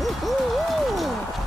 Woo-hoo-hoo!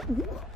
Oh.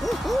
Woo!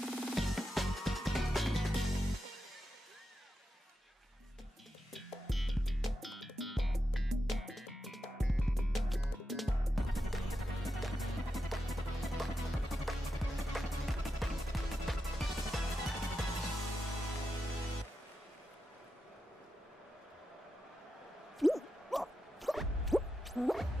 What?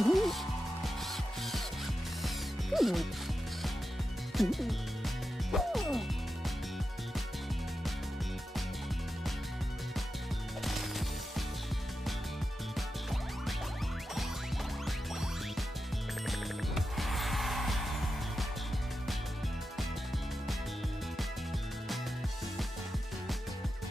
Mm-hmm. You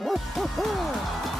Woohoo!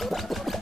you